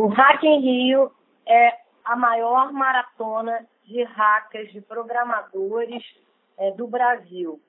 O Hack em Rio é a maior maratona de hackers, de programadores é, do Brasil.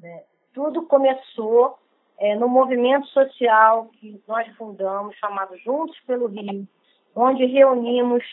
Né? Tudo começou é, no movimento social que nós fundamos, chamado Juntos pelo Rio, onde reunimos,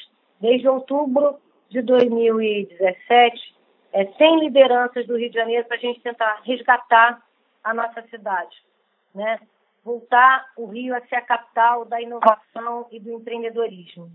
desde outubro de 2017, é, 100 lideranças do Rio de Janeiro para a gente tentar resgatar a nossa cidade, né? Voltar o Rio a ser a capital da inovação e do empreendedorismo.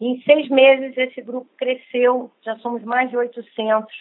Em seis meses, esse grupo cresceu, já somos mais de 800.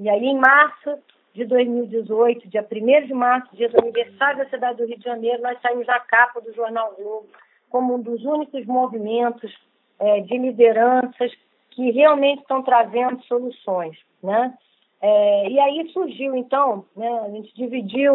E aí, em março de 2018, dia 1 de março, dia do aniversário da cidade do Rio de Janeiro, nós saímos na capa do Jornal Globo como um dos únicos movimentos é, de lideranças que realmente estão trazendo soluções, né? É, e aí surgiu, então, né, a gente dividiu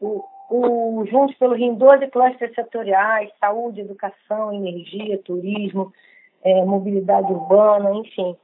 o, o Juntos pelo Rio em 12 clusters setoriais, saúde, educação, energia, turismo, é, mobilidade urbana, enfim.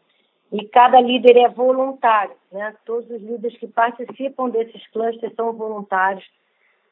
E cada líder é voluntário, né? Todos os líderes que participam desses clusters são voluntários.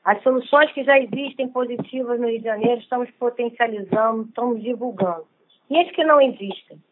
As soluções que já existem positivas no Rio de Janeiro, estamos potencializando, estamos divulgando. E as que não existem?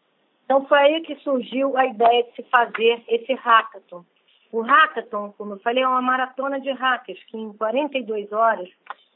Então, foi aí que surgiu a ideia de se fazer esse hackathon. O hackathon, como eu falei, é uma maratona de hackers que, em 42 horas,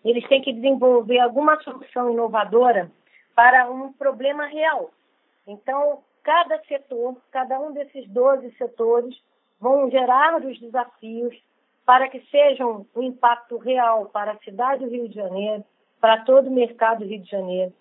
eles têm que desenvolver alguma solução inovadora para um problema real. Então, cada setor, cada um desses 12 setores, vão gerar os desafios para que sejam um impacto real para a cidade do Rio de Janeiro, para todo o mercado do Rio de Janeiro.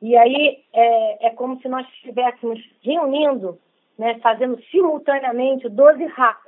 E aí é, é como se nós estivéssemos reunindo, né, fazendo simultaneamente 12 hackathons.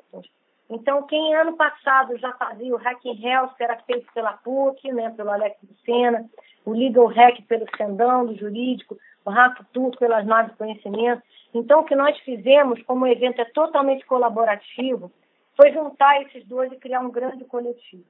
Então, quem ano passado já fazia o Hacking Health, que era feito pela PUC, né, pelo Alex Lucena, o Legal Hack pelo Sendão, do Jurídico, o Hack Tour pelas Naves de Conhecimento. Então, o que nós fizemos, como o evento é totalmente colaborativo, foi juntar esses dois e criar um grande coletivo.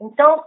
Então,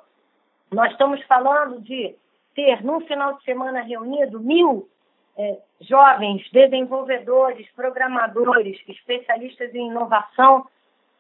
nós estamos falando de ter, num final de semana reunido, mil é, jovens desenvolvedores, programadores, especialistas em inovação,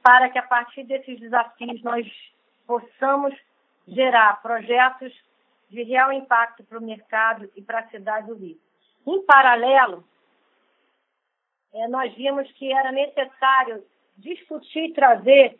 para que a partir desses desafios nós possamos gerar projetos de real impacto para o mercado e para a cidade do Rio. Em paralelo, é, nós vimos que era necessário discutir e trazer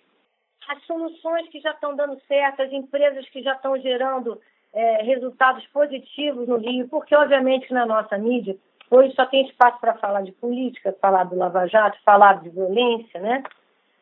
as soluções que já estão dando certo, as empresas que já estão gerando é, resultados positivos no Rio, porque, obviamente, na nossa mídia, hoje só tem espaço para falar de política, falar do Lava Jato, falar de violência, né?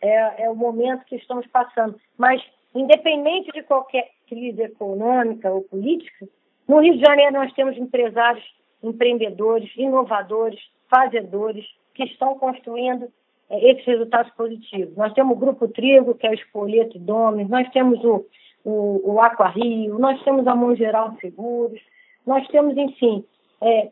É, é o momento que estamos passando. Mas, independente de qualquer crise econômica ou política, no Rio de Janeiro nós temos empresários, empreendedores, inovadores, fazedores, que estão construindo é, esses resultados positivos. Nós temos o Grupo Trigo, que é o Espoleto Domes, nós temos o o, o Aquarrio, nós temos a Mão Geral Seguros, nós temos, enfim, é,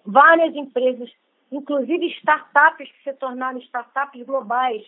várias empresas, inclusive startups que se tornaram startups globais,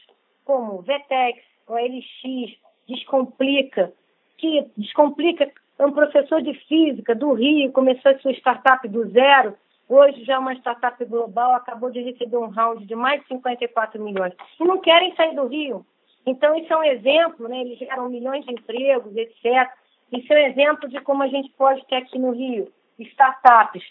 como Vetex, OLX, Descomplica, que Descomplica é um professor de física do Rio, começou a sua startup do zero, hoje já é uma startup global, acabou de receber um round de mais de 54 milhões. E não querem sair do Rio. Então, isso é um exemplo, né? eles geram milhões de empregos, etc. Isso é um exemplo de como a gente pode ter aqui no Rio startups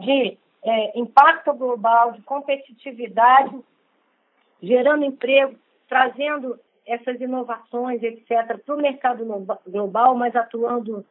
de é, impacto global, de competitividade, gerando emprego, trazendo essas inovações, etc., para o mercado global, mas atuando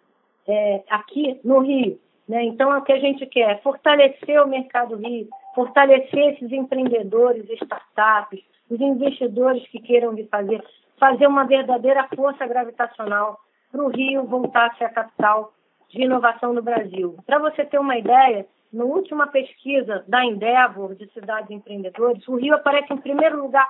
é, aqui no Rio. Né? Então, é o que a gente quer fortalecer o mercado Rio, fortalecer esses empreendedores, startups, os investidores que queiram vir fazer, fazer uma verdadeira força gravitacional para o Rio voltar a ser a capital de inovação no Brasil. Para você ter uma ideia, na última pesquisa da Endeavor de cidades empreendedores, o Rio aparece em primeiro lugar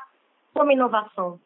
como inovação,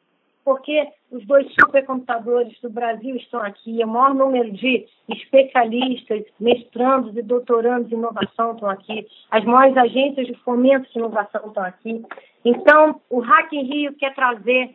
porque os dois supercomputadores do Brasil estão aqui, o maior número de especialistas, mestrandos e doutorandos em inovação estão aqui, as maiores agências de fomento de inovação estão aqui. Então, o Hack in Rio quer trazer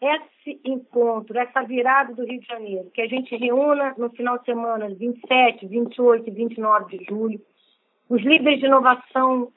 esse encontro, essa virada do Rio de Janeiro, que a gente reúna no final de semana, 27, 28 e 29 de julho, os líderes de inovação,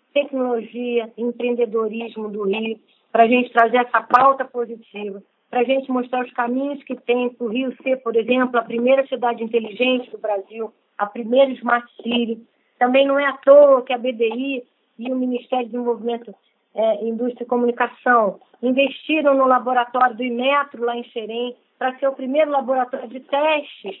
tecnologia, empreendedorismo do Rio, para a gente trazer essa pauta positiva, para a gente mostrar os caminhos que tem para o Rio ser, por exemplo, a primeira cidade inteligente do Brasil, a primeira Smart City, Também não é à toa que a BDI e o Ministério do Desenvolvimento é, Indústria e Comunicação investiram no laboratório do Imetro, lá em Xerém, para ser o primeiro laboratório de testes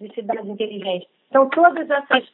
de cidades inteligentes. Então, todas essas,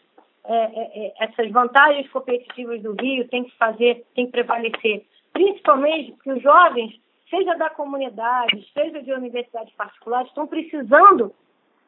é, é, é, essas vantagens competitivas do Rio têm que fazer, têm que prevalecer, principalmente porque os jovens, seja da comunidade, seja de universidades particulares, estão precisando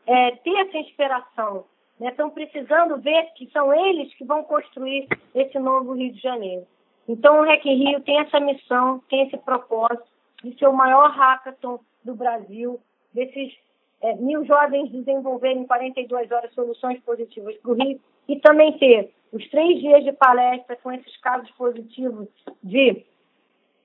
é, ter essa inspiração, né? estão precisando ver que são eles que vão construir esse novo Rio de Janeiro. Então, o REC Rio tem essa missão, tem esse propósito de ser o maior hackathon do Brasil, desses é, mil jovens desenvolverem em 42 horas soluções positivas para o Rio e também ter os três dias de palestra com esses casos positivos de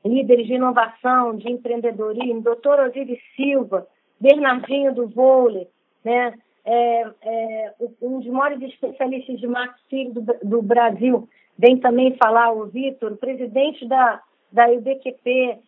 líderes de inovação, de empreendedorismo, doutor Osiris Silva, Bernardinho do vôlei, né? É, é, um dos maiores especialistas de marketing do, do Brasil, vem também falar o Vitor, presidente da, da UBQP,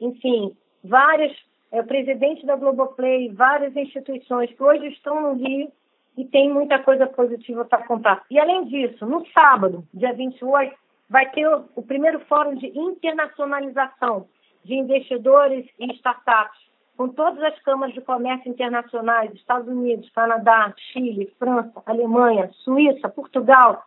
enfim, vários, é, presidente da Globoplay, várias instituições que hoje estão no Rio e tem muita coisa positiva para contar. E além disso, no sábado, dia 28, vai ter o, primeiro fórum de internacionalização de investidores e startups, com todas as câmaras de comércio internacionais, Estados Unidos, Canadá, Chile, França, Alemanha, Suíça, Portugal,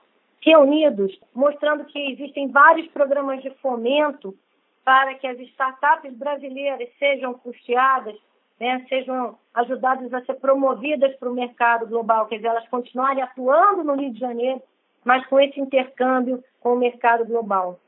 reunidos, mostrando que existem vários programas de fomento para que as startups brasileiras sejam custeadas, né, sejam ajudadas a ser promovidas para o mercado global, quer dizer, elas continuarem atuando no Rio de Janeiro, mas com esse intercâmbio com o mercado global.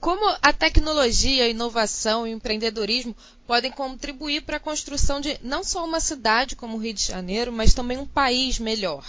Como a tecnologia, a inovação e o empreendedorismo podem contribuir para a construção de não só uma cidade como o Rio de Janeiro, mas também um país melhor?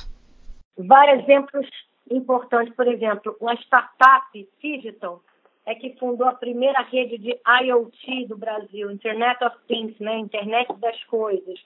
Vários exemplos importantes, por exemplo, uma startup digital é que fundou a primeira rede de IoT do Brasil, Internet of Things, né? Internet das Coisas.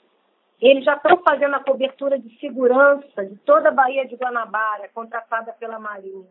Eles já estão fazendo a cobertura de segurança de toda a Baía de Guanabara, contratada pela Marinha.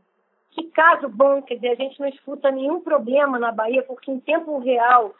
Que caso bom, quer dizer, a gente não escuta nenhum problema na Bahia, porque em tempo real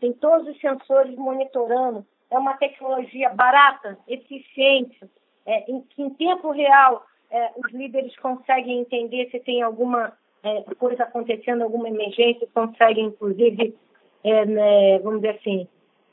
tem todos os sensores monitorando. É uma tecnologia barata, eficiente, é, em em tempo real é, os líderes conseguem entender se tem alguma é, coisa acontecendo, alguma emergência, conseguem, inclusive, é, né, vamos dizer assim,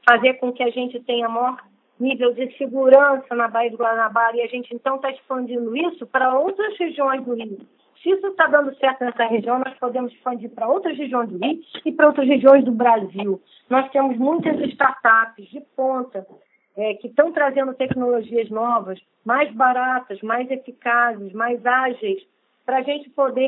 fazer com que a gente tenha maior nível de segurança na Baía do Guanabara e a gente então está expandindo isso para outras regiões do Rio. Se isso está dando certo nessa região, nós podemos expandir para outras regiões do Rio e para outras regiões do Brasil. Nós temos muitas startups de ponta é, que estão trazendo tecnologias novas, mais baratas, mais eficazes, mais ágeis, para a gente poder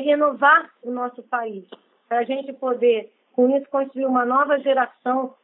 renovar o nosso país, para a gente poder, com isso, construir uma nova geração,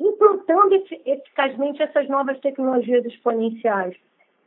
implantando eficazmente essas novas tecnologias exponenciais.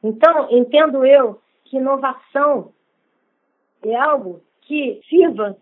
Então, entendo eu que inovação é algo que sirva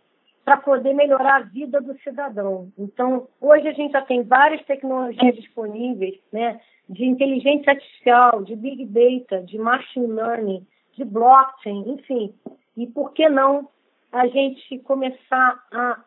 para poder melhorar a vida do cidadão. Então, hoje a gente já tem várias tecnologias disponíveis, né, de inteligência artificial, de big data, de machine learning, de blockchain, enfim. E por que não a gente começar a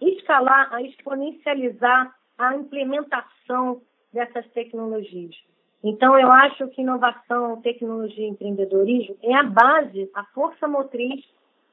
escalar, a exponencializar a implementação dessas tecnologias? Então, eu acho que inovação, tecnologia e empreendedorismo é a base, a força motriz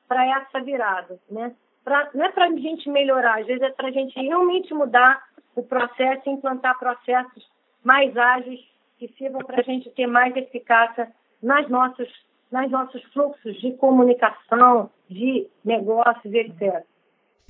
para essa virada, né? Pra, não é para a gente melhorar, às vezes é para a gente realmente mudar o processo e implantar processos mais ágeis que sirvam para a gente ter mais eficácia nas nossas, nas nossos fluxos de comunicação, de negócios, etc.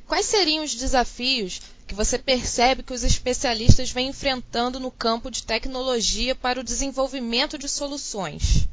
Quais seriam os desafios que você percebe que os especialistas vêm enfrentando no campo de tecnologia para o desenvolvimento de soluções?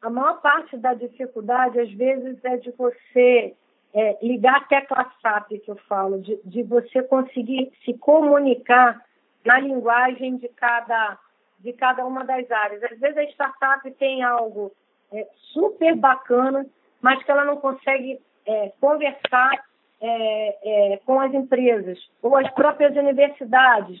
A maior parte da dificuldade, às vezes, é de você é, ligar a SAP, que eu falo, de, de você conseguir se comunicar na linguagem de cada, de cada uma das áreas. Às vezes a startup tem algo é, super bacana, mas que ela não consegue é, conversar é, é com as empresas ou as próprias universidades,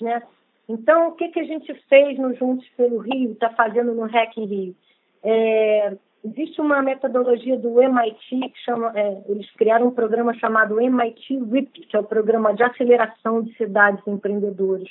né? Então, o que, que a gente fez no Juntos pelo Rio, está fazendo no REC Rio? É, existe uma metodologia do MIT, que chama, é, eles criaram um programa chamado MIT RIP, que é o Programa de Aceleração de Cidades Empreendedoras,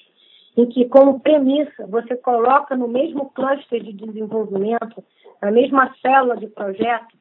em que, como premissa, você coloca no mesmo cluster de desenvolvimento, na mesma célula de projeto,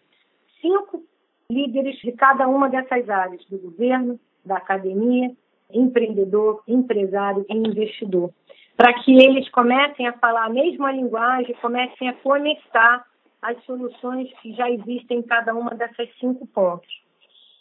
cinco líderes de cada uma dessas áreas, do governo, da academia, empreendedor, empresário e investidor, para que eles comecem a falar a mesma linguagem, comecem a conectar as soluções que já existem em cada uma dessas cinco pontos.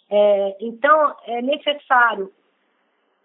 É, então, é necessário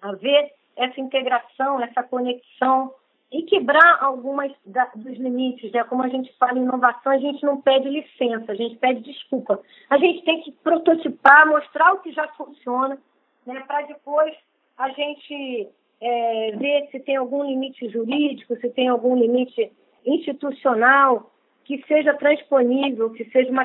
haver essa integração, essa conexão e quebrar algumas da, dos limites, né? Como a gente fala em inovação, a gente não pede licença, a gente pede desculpa. A gente tem que prototipar, mostrar o que já funciona, né? Para depois a gente é, ver se tem algum limite jurídico, se tem algum limite institucional que seja transponível, que seja uma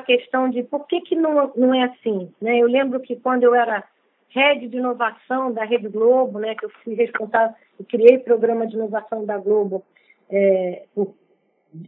questão de por que, que não, não é assim. Né? Eu lembro que quando eu era head de inovação da Rede Globo, né, que eu fui responsável, eu criei programa de inovação da Globo é,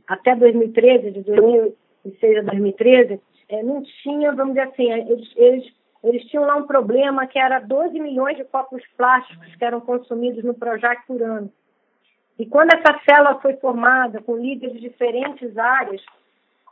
até 2013, de 2006 a 2013, é, não tinha, vamos dizer assim, eles, eles, eles tinham lá um problema que era 12 milhões de copos plásticos que eram consumidos no Projac por ano. E quando essa célula foi formada com líderes de diferentes áreas,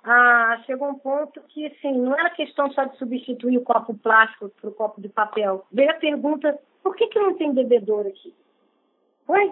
ah, chegou um ponto que, assim, não era questão só de substituir o copo plástico para o copo de papel. Veio a pergunta, por que, que não tem bebedouro aqui?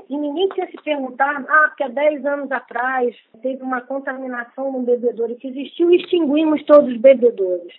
E ninguém tinha se perguntado, ah, porque há 10 anos atrás teve uma contaminação no bebedouro que existiu e extinguimos todos os bebedouros.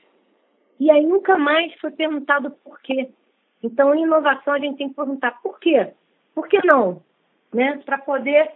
E aí nunca mais foi perguntado por quê. Então, em inovação, a gente tem que perguntar por quê? Por que não? Né? Para poder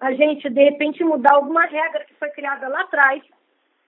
a gente, de repente, mudar alguma regra que foi criada lá atrás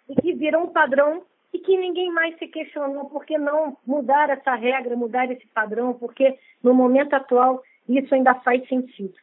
e que virou um padrão e que ninguém mais se questionou por que não mudar essa regra, mudar esse padrão, porque no momento atual isso ainda faz sentido.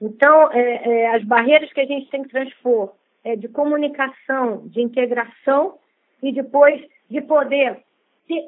Então, é, é, as barreiras que a gente tem que transpor é de comunicação, de integração e depois de poder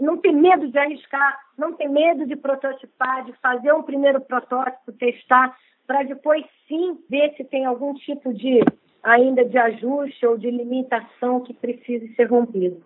não ter medo de arriscar, não ter medo de prototipar, de fazer um primeiro protótipo, testar, para depois sim ver se tem algum tipo de ainda de ajuste ou de limitação que precise ser rompido.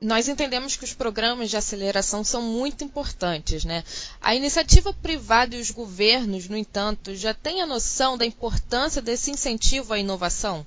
Nós entendemos que os programas de aceleração são muito importantes, né? A iniciativa privada e os governos, no entanto, já têm a noção da importância desse incentivo à inovação?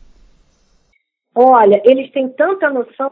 Olha, eles têm tanta noção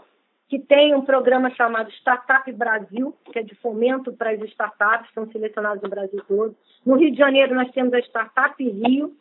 que tem um programa chamado Startup Brasil, que é de fomento para as startups, que são selecionadas no Brasil todo. No Rio de Janeiro, nós temos a Startup Rio,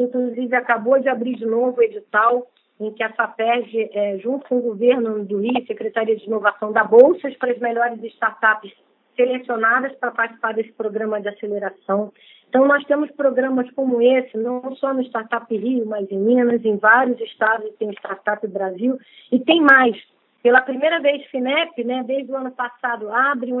que inclusive acabou de abrir de novo o edital, em que a FAPERG, é, junto com o governo do Rio, Secretaria de Inovação, dá bolsas para as melhores startups selecionadas para participar desse programa de aceleração. Então, nós temos programas como esse, não só no Startup Rio, mas em Minas, em vários estados tem Startup Brasil, e tem mais. Pela primeira vez, FINEP, né, desde o ano passado, abre um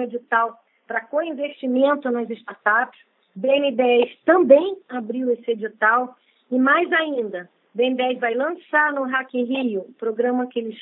edital para co-investimento nas startups. BN10 também abriu esse edital. E mais ainda, BNDES vai lançar no Hack Rio o programa que eles,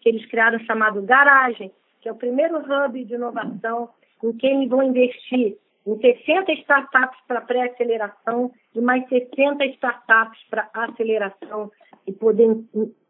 que eles criaram chamado Garagem, que é o primeiro hub de inovação em que eles vão investir em 60 startups para pré-aceleração e mais 60 startups para aceleração e poder,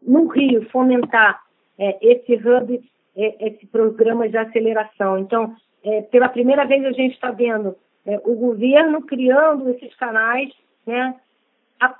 no Rio, fomentar é, esse hub, é, esse programa de aceleração. Então, é, pela primeira vez a gente está vendo é, o governo criando esses canais, né,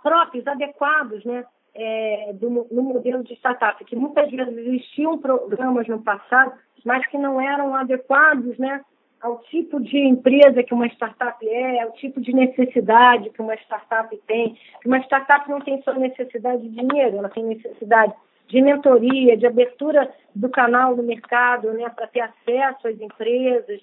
próprios, adequados, né, é, do, no modelo de startup, que muitas vezes existiam programas no passado, mas que não eram adequados, né, ao tipo de empresa que uma startup é, ao tipo de necessidade que uma startup tem. Uma startup não tem só necessidade de dinheiro, ela tem necessidade de mentoria, de abertura do canal no mercado, né, para ter acesso às empresas,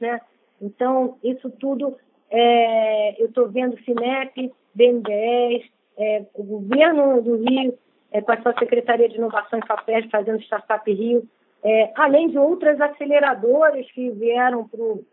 né. Então, isso tudo é, eu estou vendo Finep, BNDES, é, o governo do Rio, é, com a sua Secretaria de Inovação e Papéis, fazendo Startup Rio, é, além de outras aceleradoras que vieram para o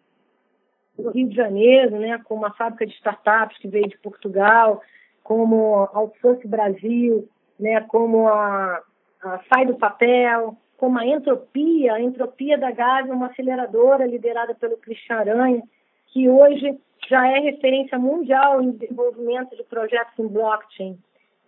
Rio de Janeiro, né, como a fábrica de startups que veio de Portugal, como a Outsource Brasil, né, como a, a Sai do Papel, como a Entropia, a Entropia da Gávea, uma aceleradora liderada pelo Cristian Aranha, que hoje já é referência mundial em desenvolvimento de projetos em blockchain.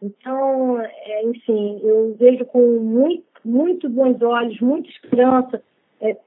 Então, é, enfim, eu vejo com muito, muito bons olhos, muita esperança, é,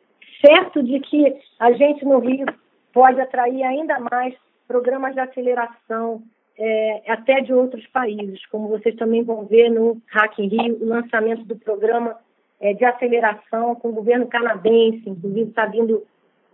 certo de que a gente no Rio pode atrair ainda mais programas de aceleração, é, até de outros países, como vocês também vão ver no Hack in Rio, o lançamento do programa é, de aceleração com o governo canadense, inclusive está vindo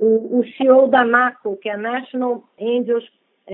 o, o CEO da NACO, que é a National Angels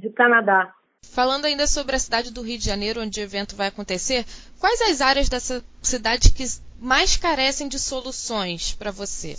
do Canadá. Falando ainda sobre a cidade do Rio de Janeiro, onde o evento vai acontecer, quais as áreas dessa cidade que mais carecem de soluções para você?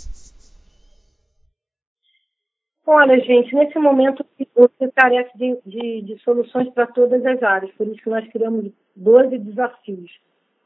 Olha, gente, nesse momento você carece de, de, de soluções para todas as áreas, por isso que nós criamos 12 desafios.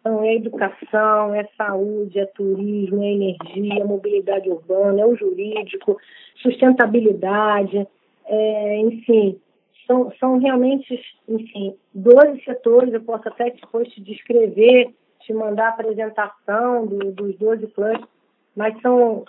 Então, é educação, é saúde, é turismo, é energia, é mobilidade urbana, é o jurídico, sustentabilidade, é, enfim, são, são realmente, enfim, 12 setores, eu posso até depois te descrever, te mandar a apresentação do, dos 12 planos, mas são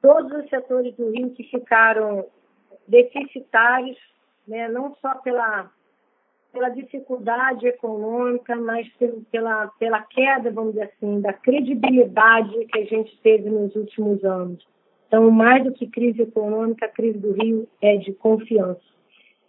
todos os setores do Rio que ficaram deficitários, né, não só pela, pela dificuldade econômica, mas pela, pela queda, vamos dizer assim, da credibilidade que a gente teve nos últimos anos. Então, mais do que crise econômica, a crise do Rio é de confiança.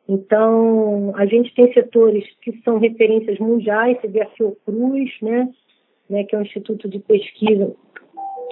Então, a gente tem setores que são referências mundiais, você vê a Fiocruz, né, né, que é um instituto de pesquisa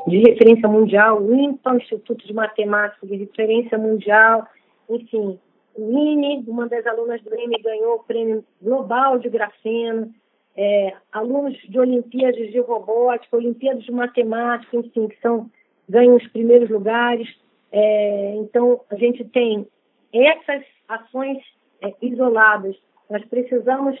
de referência mundial, o INPA, Instituto de Matemática de referência mundial, enfim, o INE, uma das alunas do INE ganhou o prêmio global de grafeno, é, alunos de Olimpíadas de Robótica, Olimpíadas de Matemática, enfim, que são, ganham os primeiros lugares. É, então, a gente tem essas ações é, isoladas. Nós precisamos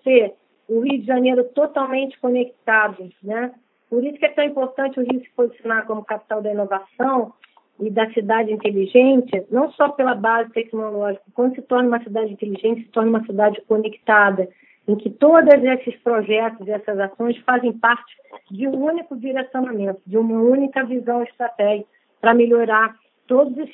ter o Rio de Janeiro totalmente conectado, né? Por isso que é tão importante o Rio se posicionar como capital da inovação e da cidade inteligente, não só pela base tecnológica, quando se torna uma cidade inteligente, se torna uma cidade conectada, em que todos esses projetos e essas ações fazem parte de um único direcionamento, de uma única visão estratégica para melhorar todos os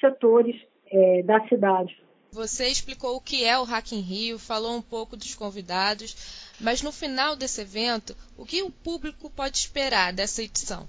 setores é, da cidade. Você explicou o que é o Hack in Rio, falou um pouco dos convidados, mas no final desse evento, o que o público pode esperar dessa edição?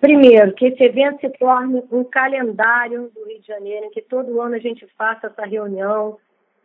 Primeiro, que esse evento se torne um calendário do Rio de Janeiro, em que todo ano a gente faça essa reunião,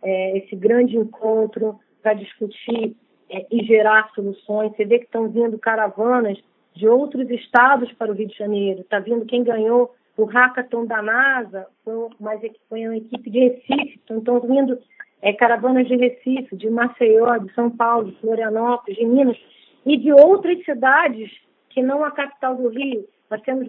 é, esse grande encontro para discutir é, e gerar soluções. Você vê que estão vindo caravanas de outros estados para o Rio de Janeiro. Está vindo quem ganhou o hackathon da NASA foi, mas foi uma equipe de Recife, então estão vindo é, caravanas de Recife, de Maceió, de São Paulo, de Florianópolis, de Minas e de outras cidades que não a capital do Rio. Nós temos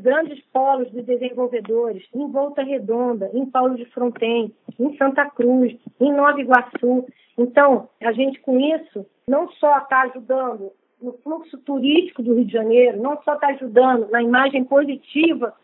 grandes polos de desenvolvedores em Volta Redonda, em Paulo de Fronten, em Santa Cruz, em Nova Iguaçu. Então, a gente com isso não só está ajudando no fluxo turístico do Rio de Janeiro, não só está ajudando na imagem positiva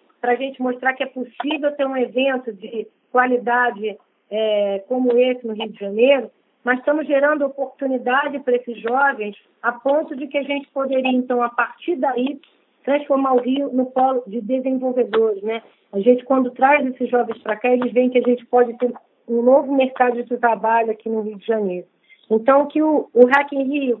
para a gente mostrar que é possível ter um evento de qualidade é, como esse no Rio de Janeiro, mas estamos gerando oportunidade para esses jovens a ponto de que a gente poderia, então, a partir daí, transformar o Rio no polo de desenvolvedores, né? A gente, quando traz esses jovens para cá, eles veem que a gente pode ter um novo mercado de trabalho aqui no Rio de Janeiro. Então, que o, o Hack in Rio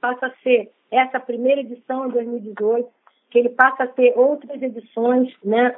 passa a ser essa primeira edição em 2018, que ele passa a ter outras edições, né?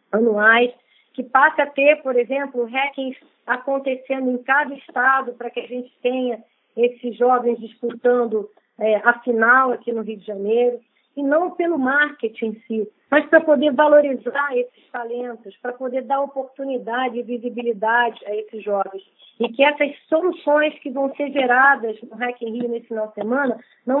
anuais, que passe a ter, por exemplo, hackings acontecendo em cada estado para que a gente tenha esses jovens disputando é, a final aqui no Rio de Janeiro, e não pelo marketing em si, mas para poder valorizar esses talentos, para poder dar oportunidade e visibilidade a esses jovens. E que essas soluções que vão ser geradas no Hack in Rio nesse final de semana não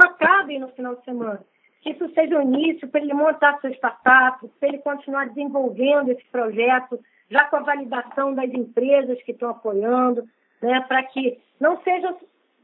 acabem no final de semana, que isso seja o início para ele montar sua startup, para ele continuar desenvolvendo esse projeto, já com a validação das empresas que estão apoiando, né, para que não seja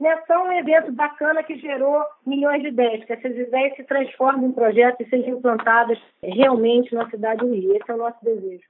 né, só um evento bacana que gerou milhões de ideias, que essas ideias se transformem em projetos e sejam implantadas realmente na cidade do Rio. Esse é o nosso desejo.